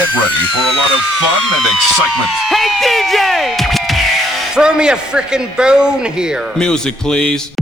Get ready for a lot of fun and excitement. Hey, DJ! Throw me a freaking bone here. Music, please.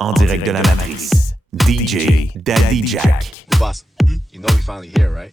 En direct de la matrice, DJ Daddy Jack. The boss, you know we finally here, right?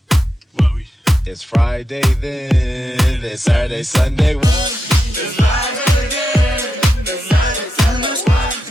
Well, we... It's Friday then, it's Saturday, Sunday. It's live again, it's live, it's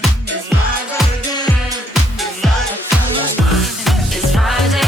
It's Friday.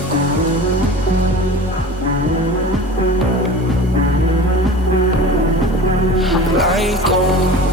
Like oh.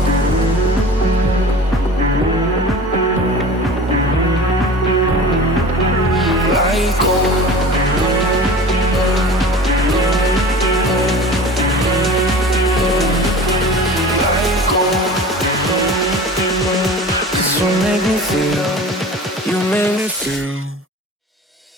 You made me feel, you made me feel.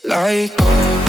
Like home.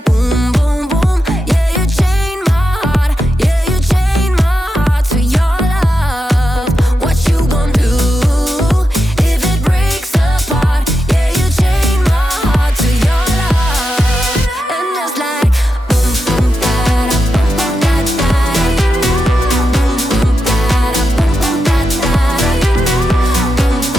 like. Mm.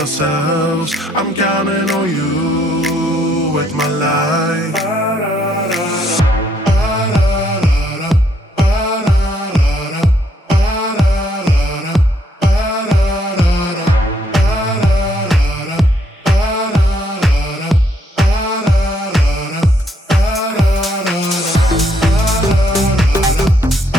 Ourselves. I'm counting on you with my life.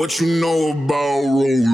What you know about rolling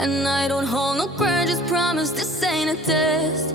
And I don't hold no grudges. promise this ain't a test.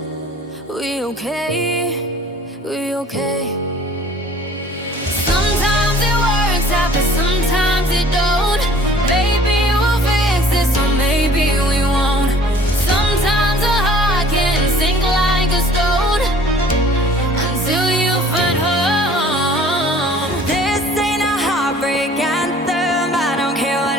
We okay, we okay. Sometimes it works out, but sometimes it don't. Maybe we'll fix this, or maybe we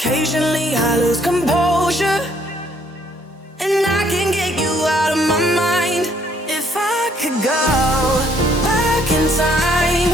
Occasionally I lose composure And I can get you out of my mind. If I could go back in time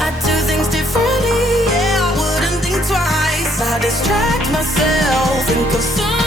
I'd do things differently, yeah, I wouldn't think twice. I distract myself, think of something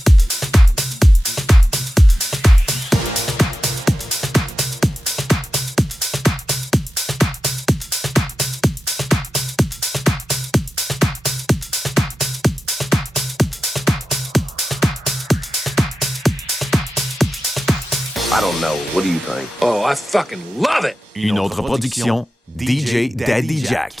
production, DJ Daddy Jack.